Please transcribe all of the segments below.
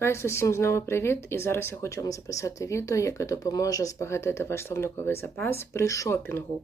Гайс, усім знову привіт! І зараз я хочу вам записати відео, яке допоможе збагатити ваш словниковий запас при шопінгу.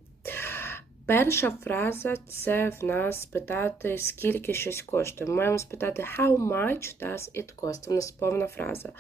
Перша фраза це в нас питати, скільки щось коштує. Ми маємо спитати how much does it cost? У нас повна фраза.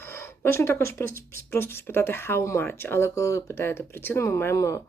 Можна також просто, спитати how much, але коли ви питаєте про ціну, ми маємо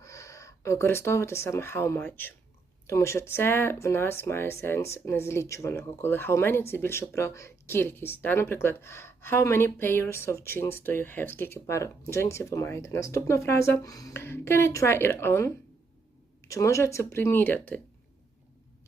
використовувати саме how much. Тому що це в нас має сенс незлічуваного, коли how many це більше про кількість. Да? Наприклад, how many pairs of jeans do you have? Скільки пар джинсів ви маєте? Наступна фраза Can I try it on? Чи може я це приміряти?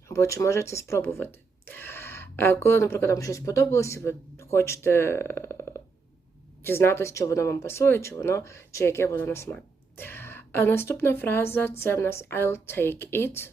Або чи може я це спробувати? Коли, наприклад, вам щось подобалося, ви хочете е, дізнатися, чи воно вам пасує, чи воно, чи яке воно на смак. Наступна фраза це в нас I'll take it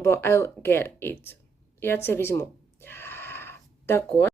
або I'll get it. Я це візьму. Також,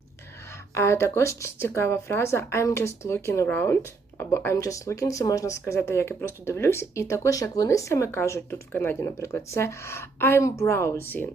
а також цікава фраза I'm just looking around. Або I'm just looking, це можна сказати, як я просто дивлюсь. І також, як вони саме кажуть тут в Канаді, наприклад, це I'm browsing.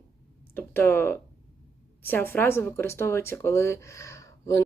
Тобто ця фраза використовується, коли вони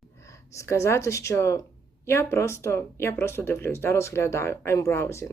сказати, що я просто я просто дивлюсь, да, розглядаю, I'm browsing.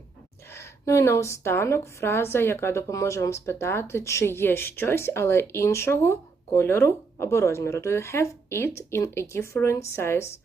Ну і наостанок фраза, яка допоможе вам спитати, чи є щось, але іншого кольору або розміру. Do you have it in a different size?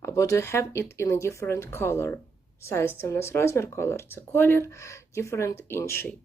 Або do you have it in a different color? Size – це в нас розмір, color – це колір, different – інший.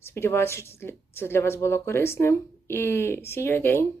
Сподіваюся, що це для вас було корисним. І see you again!